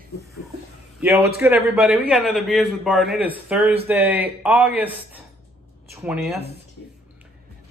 Yo, what's good, everybody? We got another Beers with Barton. It is Thursday, August 20th,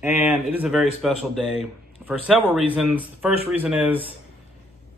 and it is a very special day for several reasons. The first reason is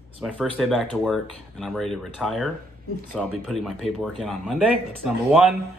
it's my first day back to work, and I'm ready to retire. So I'll be putting my paperwork in on Monday. That's number one.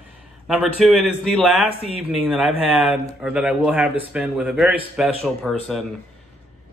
Number two, it is the last evening that I've had, or that I will have to spend with a very special person.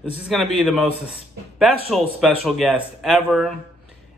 This is going to be the most special, special guest ever.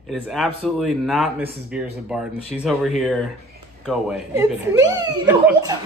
It is absolutely not Mrs. Beers of Barton. She's over here. Go away. You've It's here.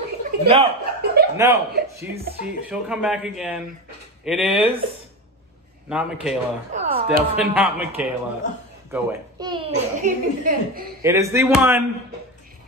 No, no. She's she. She'll come back again. It is not Michaela. It's definitely not Michaela. Go away. It is the one.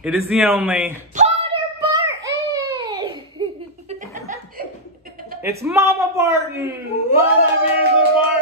It is the only. Potter Barton. it's Mama Barton. Mama Beers of Barton.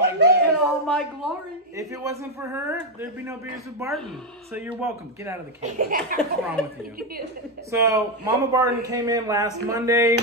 Oh my In all my glory. If it wasn't for her, there'd be no Beers with Barton. So you're welcome. Get out of the camera. What's wrong with you? So Mama Barton came in last Monday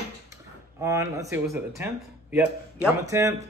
on, let's see, was it the 10th? Yep. Yep. On the 10th.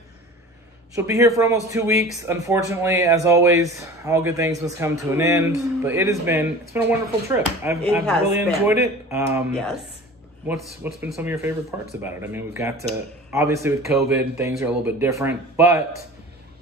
She'll be here for almost two weeks. Unfortunately, as always, all good things must come to an end. But it has been, it's been a wonderful trip. I've, I've really been. enjoyed it. Um, Yes. What's what's been some of your favorite parts about it? I mean, we've got to obviously with COVID, things are a little bit different, but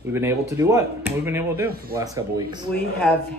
we've been able to do what? What we've been able to do for the last couple weeks. We have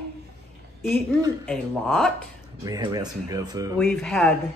eaten a lot. We had, we had some good food. We've had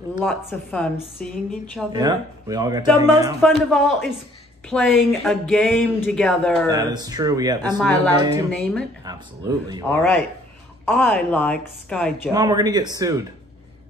lots of fun seeing each other. yeah, we all got to The hang most out. fun of all is playing a game together. That is true. We have. This Am I new allowed to name it? Absolutely. you All are. right. I like Skyjo. Mom, we're gonna get sued.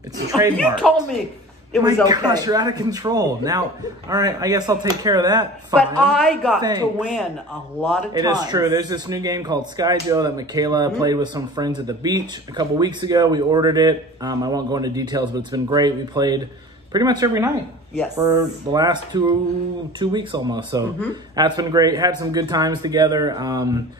It's a trademark. you told me it was My okay. gosh, you're out of control. Now, all right. I guess I'll take care of that. but I got to win a lot of It times. is true. There's this new game called Skyjo that Michaela Mm-hmm. played with some friends at the beach a couple weeks ago. We ordered it. Um, I won't go into details, but it's been great. We played pretty much every night. Yes. For the last two two weeks almost. So Mm-hmm. that's been great. Had some good times together. Um,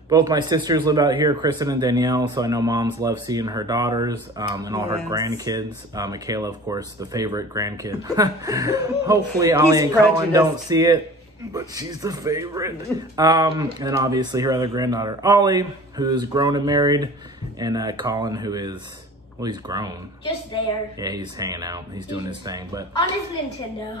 both my sisters live out here, Kristen and Danielle. So I know moms love seeing her daughters um, and all her grandkids. Uh, Michaela, of course, the favorite grandkid. Hopefully, Ollie He's and Colin don't see it but she's the favorite. Um, and obviously her other granddaughter, Ollie, who's grown and married, and uh, Colin, who is well, he's grown. Just there. Yeah, he's hanging out. He's doing his thing, but On his Nintendo.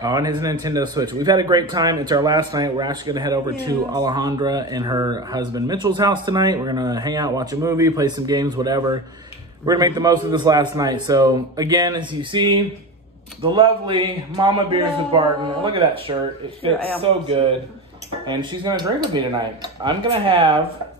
on his Nintendo Switch. We've had a great time. It's our last night. We're actually going to head over to Alejandra and her husband Mitchell's house tonight. We're going to hang out, watch a movie, play some games, whatever. We're going to make the most of this last night. So, again, as you see, the lovely Mama Beers with Barton. Look at that shirt. It fits am. so good. And she's going to drink with me tonight. I'm going to have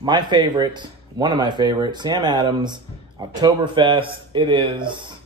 my favorite, one of my favorites, Sam Adams Oktoberfest. It is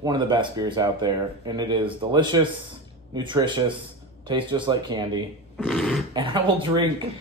one of the best beers out there, and it is delicious, nutritious, tastes just like candy. and I will drink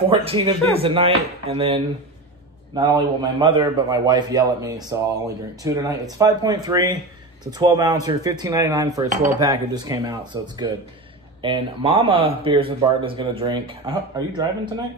14 of these a night, and then not only will my mother but my wife yell at me, so I'll only drink two tonight. It's 5.3. It's a 12 ouncer, 15.99 for a 12 pack. It just came out, so it's good. And Mama Beers with Barton is gonna drink. Uh, are you driving tonight?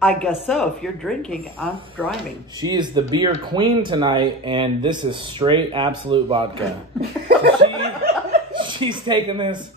I guess so. If you're drinking, I'm driving. She is the beer queen tonight, and this is straight Absolut vodka. So she, she's taking this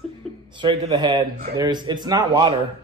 straight to the head. There's, it's not water.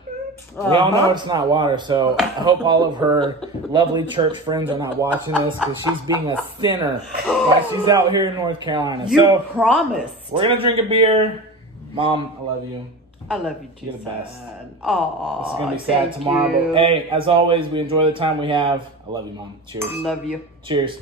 We all know Uh-huh. it's not water, so I hope all of her lovely church friends are not watching this because she's being a sinner while she's out here in North Carolina. You so promised. we're gonna drink a beer. Mom, I love you. I love you too, You're the best. son. Aww. It's gonna be sad thank tomorrow, you. but hey, as always, we enjoy the time we have. I love you, Mom. Cheers. Love you. Cheers.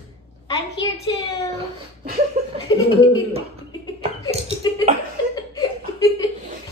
I'm here too.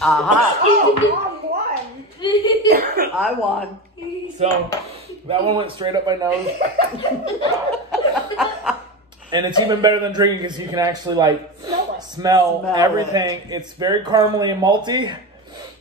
Aha. oh, I won. So that one went straight up my nose. and it's even better than drinking because you can actually like smell, Smell everything. It's very caramely and malty.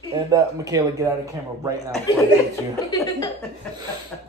And uh, Michaela, get out of camera right now before I hit you.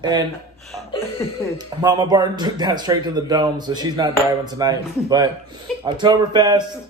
And uh, Mama Barton took that straight to the dome, so she's not driving tonight. But Oktoberfest,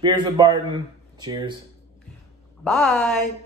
beers with Barton. Cheers. Bye.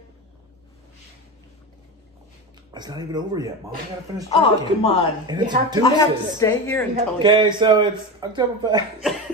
It's not even over yet, Mom. I gotta finish drinking. Oh, come on. And it's I have to stay here until Okay, so it's Oktoberfest.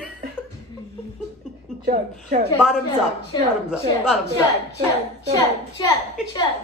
chug, chug. Chug, Bottoms up, bottoms up, bottoms chug, up. Chug, chug, chug, chug.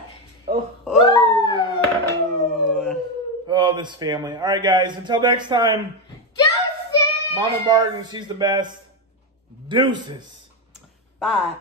Oh, oh. Oh, this family. All right, guys. Until next time, Deuces! Mama Barton, she's the best. Deuces. Bye.